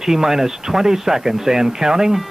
T minus 20 seconds and counting.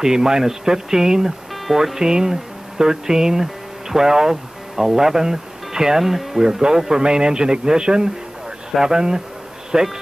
T minus 15, 14, 13, 12, 11, 10. We're go for main engine ignition. 7, 6.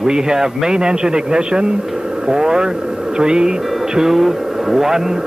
We have main engine ignition. 4, 3, 2, 1,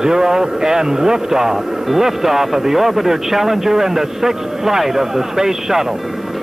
0. And liftoff. Liftoff of the Orbiter Challenger and the sixth flight of the Space Shuttle.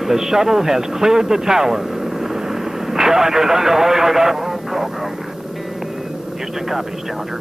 The shuttle has cleared the tower. Challenger's underway with roll program. Houston copies, Challenger.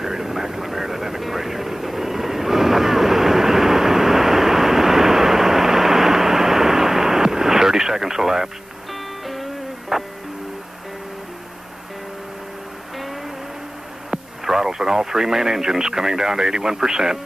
Period of maximum aerodynamic pressure. Thirty seconds elapsed. Throttles on all three main engines coming down to 81%.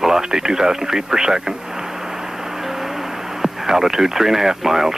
Velocity 2,000 feet per second. Altitude three and a half miles.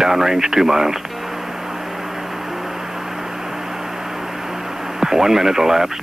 Downrange two miles. One minute elapsed.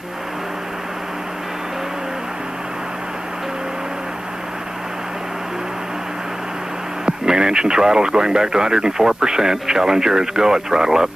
Main engine throttle is going back to 104%. Challenger is go at throttle up.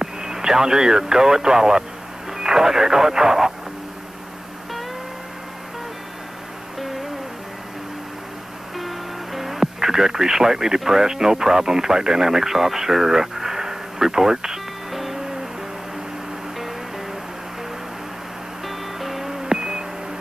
Challenger, you're go at throttle up. Roger, go at throttle. Trajectory slightly depressed, no problem. Flight dynamics officer uh, reports.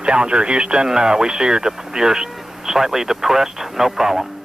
Challenger, Houston, uh, we see you're, de- you're slightly depressed. No problem.